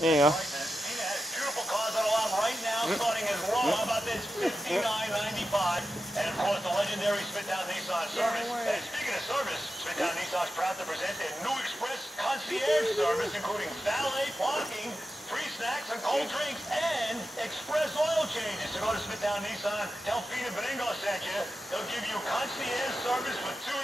There you go. Tina beautiful cars on the lot right now, starting as low. How about this? $59.95. And of course, the legendary Smithtown Nissan service. And speaking of service, Smithtown Nissan is proud to present their new Express concierge service, including valet parking, free snacks and cold drinks, and express oil changes. So go to Smithtown Nissan, tell Peter Benigno sent you. They'll give you concierge service for two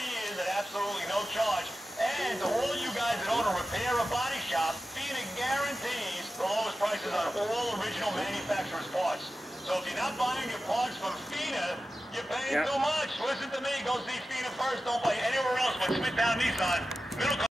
years at absolutely no charge. And to all you guys that own a repair or body shop, Fina guarantees the lowest prices on all original manufacturer's parts. So if you're not buying your parts from Fina, you're paying Yeah. too much. Listen to me. Go see Fina first. Don't buy anywhere else but Smithtown Nissan. Middle